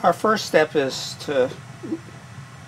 Our first step is to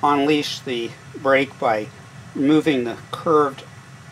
unleash the brake by removing the curved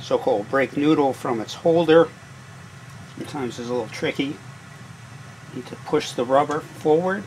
so-called brake noodle from its holder. Sometimes it's a little tricky. You need to push the rubber forward,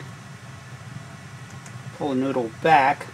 pull the noodle back,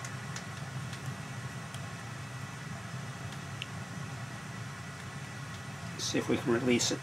see if we can release it.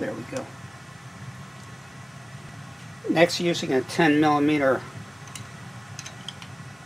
There we go. Next, using a 10 millimeter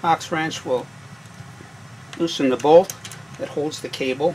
box wrench, we'll loosen the bolt that holds the cable.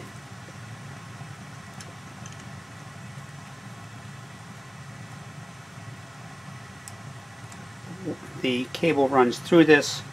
The cable runs through this.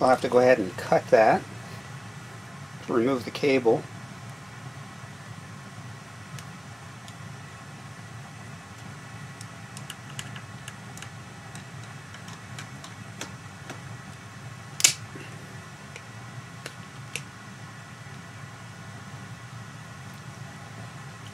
I'll have to go ahead and cut that to remove the cable.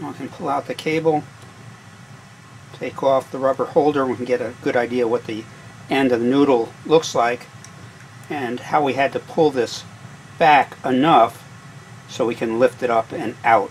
I can pull out the cable, take off the rubber holder, we can get a good idea what the end of the noodle looks like and how we had to pull this back enough so we can lift it up and out.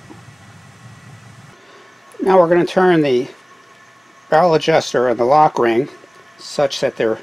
Now we're going to turn the barrel adjuster and the lock ring such that they're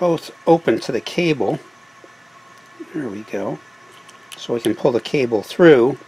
both open to the cable. There we go. So we can pull the cable through.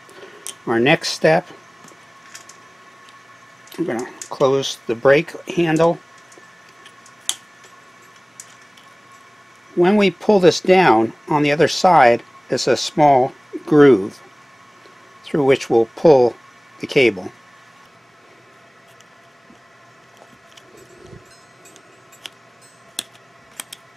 Our next step I'm going to close the brake handle. When we pull this down, on the other side is a small groove through which we'll pull the cable.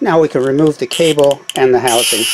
Now we can remove the cable and the housing.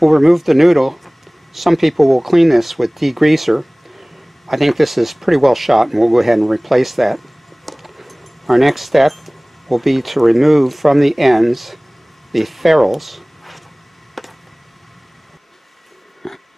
We'll remove the noodle some people will clean this with degreaser. I think this is pretty well shot and we'll go ahead and replace that. Our next step will be to remove from the ends the ferrules.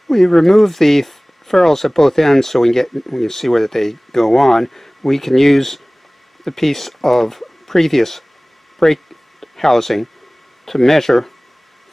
We remove the ferrules at both ends so we can get we can see where they go on. We can use the piece of previous brake housing to measure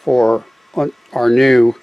for uh, our new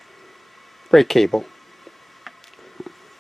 brake cable.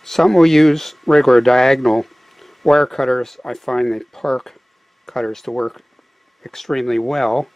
Some will use regular diagonal wire cutters. I find the Park cutters to work extremely well.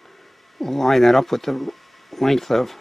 We'll line that up with the length of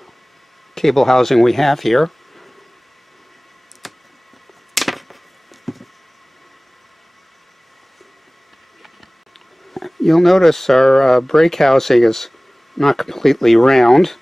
cable housing we have here. You'll notice our uh, brake housing is not completely round.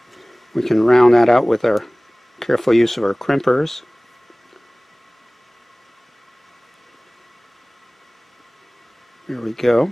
We can round that out with our Careful use of our crimpers. There we go.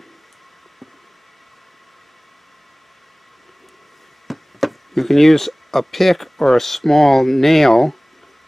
You can use a pick or a small nail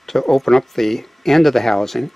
to open up the end of the housing.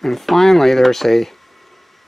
And finally there's a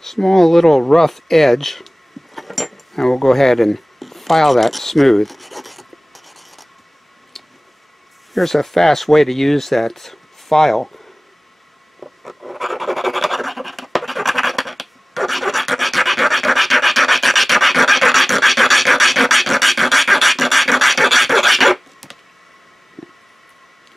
small little rough edge and we'll go ahead and file that smooth. Here's a fast way to use that file.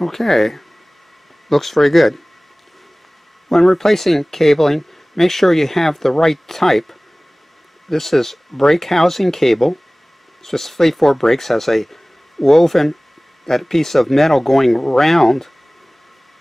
Okay, looks very good. When replacing cabling, make sure you have the right type. This is brake housing cable specifically for brakes has a woven that piece of metal going round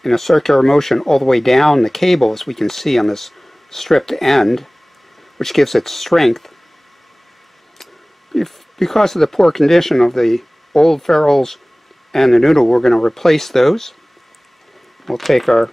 in a circular motion all the way down the cable as we can see on this stripped end which gives it strength. If, because of the poor condition of the old ferrules and the noodle we're going to replace those. We'll take our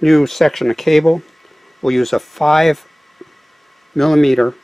new section of cable. We'll use a 5 millimeter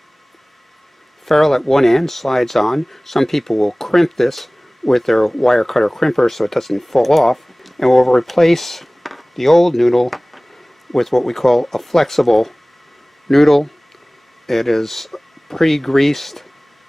ferrule at one end slides on. Some people will crimp this with their wire cutter crimper so it doesn't fall off. And we'll replace the old noodle with what we call a flexible noodle. It is pre-greased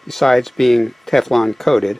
besides being Teflon coated.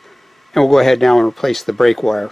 And we'll go ahead now and replace the brake wire.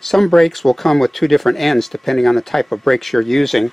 Some brakes will come with two different ends depending on the type of brakes you're using.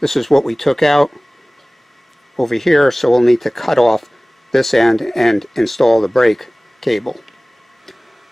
This is what we took out over here, so we'll need to cut off this end and install the brake cable.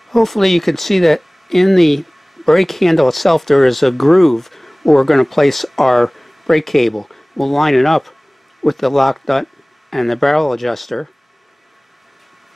Hopefully you can see that in the brake handle itself there is a groove where we're going to place our brake cable. We'll line it up with the lock nut and the barrel adjuster.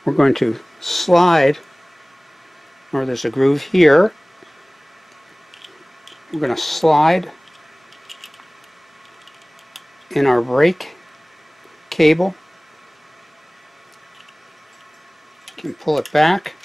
We're going to slide, or there's a groove here. We're going to slide in our brake cable. You can pull it back,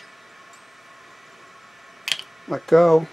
let go.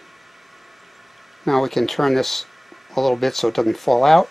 Now we can turn this a little bit so it doesn't fall out.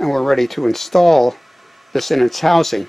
And we're ready to install this in its housing.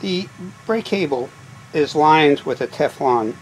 The brake cable is lined with a Teflon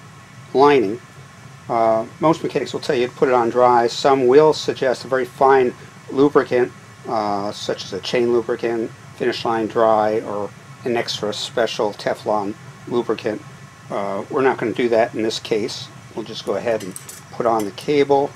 lining. Uh, most mechanics will tell you to put it on dry. Some will suggest a very fine lubricant, uh, such as a chain lubricant, Finish Line Dry, or an extra special Teflon lubricant. Uh, we're not going to do that in this case. We'll just go ahead and put on the cable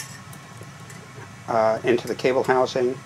uh, into the cable housing.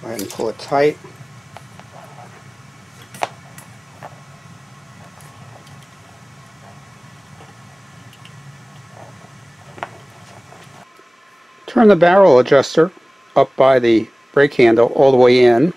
Go ahead and pull it tight. Turn the barrel adjuster up by the brake handle all the way in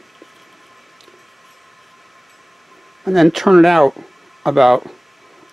and then turn it out about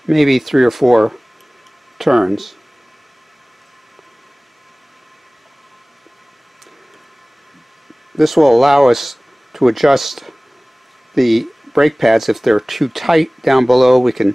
maybe three or four turns. This will allow us to adjust the brake pads if they're too tight down below we can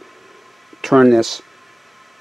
turn this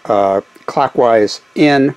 uh, clockwise in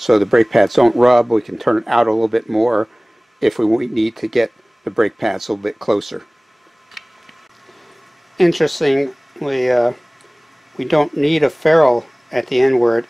so the brake pads don't rub we can turn it out a little bit more if we need to get the brake pads a little bit closer interestingly uh, we don't need a ferrule at the end where it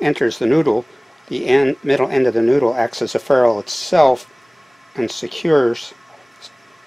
enters the noodle the end, middle end of the noodle acts as a ferrule itself and secures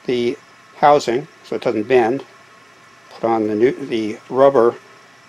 the housing so it doesn't bend. Put on the, the rubber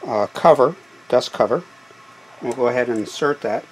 uh, cover, dust cover. We'll go ahead and insert that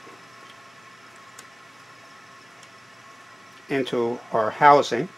into our housing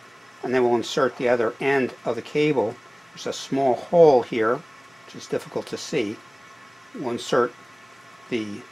and then we'll insert the other end of the cable. There's a small hole here which is difficult to see. We'll insert the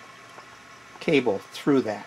cable through that.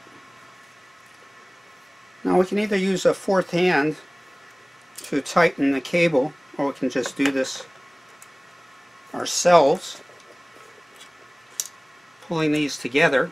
Now we can either use a fourth hand to tighten the cable or we can just do this ourselves pulling these together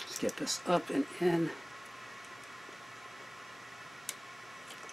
let's get this up and in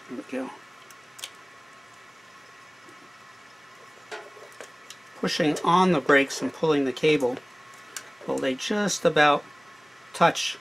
there we go pushing on the brakes and pulling the cable well they just about touch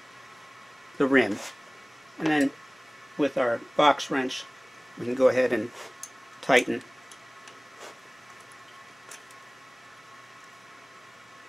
the rim and then with our box wrench we can go ahead and tighten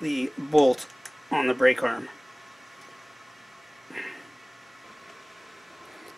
the bolt on the brake arm.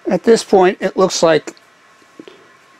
At this point it looks like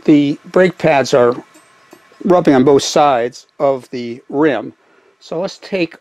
the brake pads are rubbing on both sides of the rim. So let's take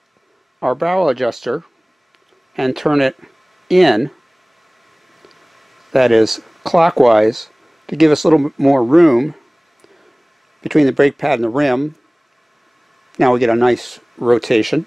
our barrel adjuster and turn it in that is clockwise to give us a little more room between the brake pad and the rim. Now we get a nice rotation.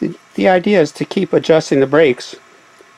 The, the idea is to keep adjusting the brakes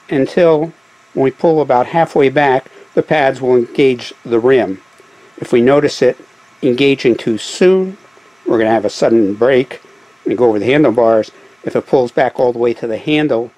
until when we pull about halfway back the pads will engage the rim. If we notice it engaging too soon we're going to have a sudden break and go over the handlebars. If it pulls back all the way to the handle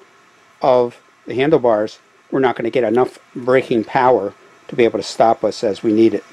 of the handlebars we're not going to get enough braking power to be able to stop us as we need it.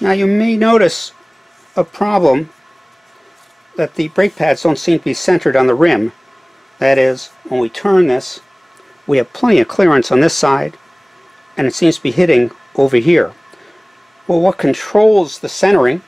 Now you may notice a problem that the brake pads don't seem to be centered on the rim. That is, when we turn this, we have plenty of clearance on this side, and it seems to be hitting over here. Well, what controls the centering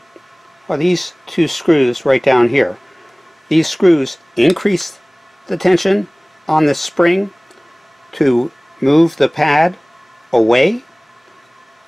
are these two screws right down here. These screws increase the tension on the spring to move the pad away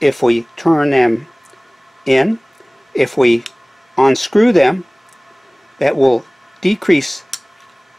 if we turn them in. If we unscrew them, that will decrease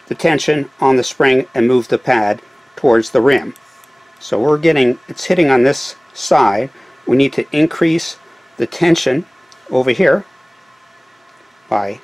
the tension on the spring and move the pad towards the rim. So we're getting, it's hitting on this side. We need to increase the tension over here by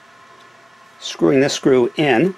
screwing this screw in.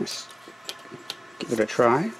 Let's give it a try.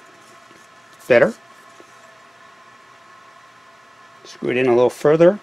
Better. Screw it in a little further.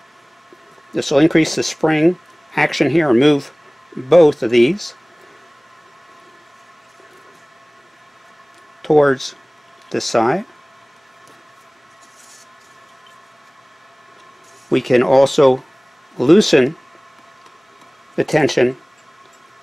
This will increase the spring action here and move both of these towards this side. We can also loosen the tension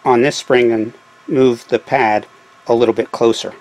on this spring and move the pad a little bit closer.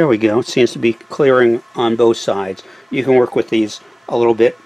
There we go. It seems to be clearing on both sides. You can work with these a little bit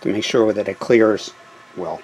to make sure that it clears well.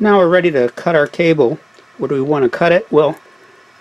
Now we're ready to cut our cable. Where do we want to cut it? Well,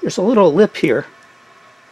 there's a little lip here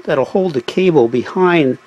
that'll hold the cable behind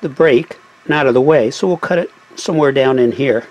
the brake and out of the way. So we'll cut it somewhere down in here.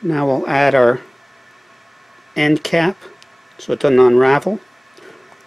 Now we'll add our end cap so it doesn't unravel.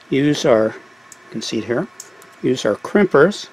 Use our, you can see it here, use our crimpers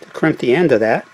to crimp the end of that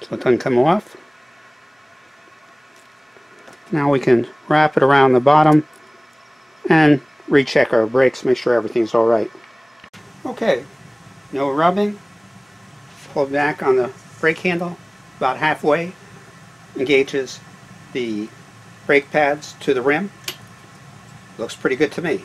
so it doesn't come off. Now we can wrap it around the bottom and recheck our brakes, make sure everything's alright. Okay, no rubbing. Pull back on the brake handle about halfway, engages the brake pads to the rim. Looks pretty good to me.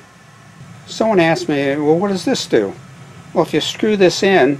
Someone asked me, well what does this do? Well if you screw this in,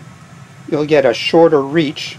you'll get a shorter reach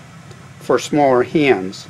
for smaller hands.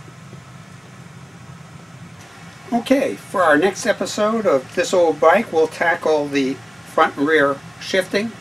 Okay, for our next episode of This Old Bike, we'll tackle the front and rear shifting.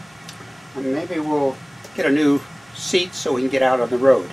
And maybe we'll get a new seat so we can get out on the road.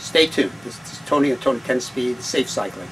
Stay tuned. This is Tony of Tony Speed Safe Cycling.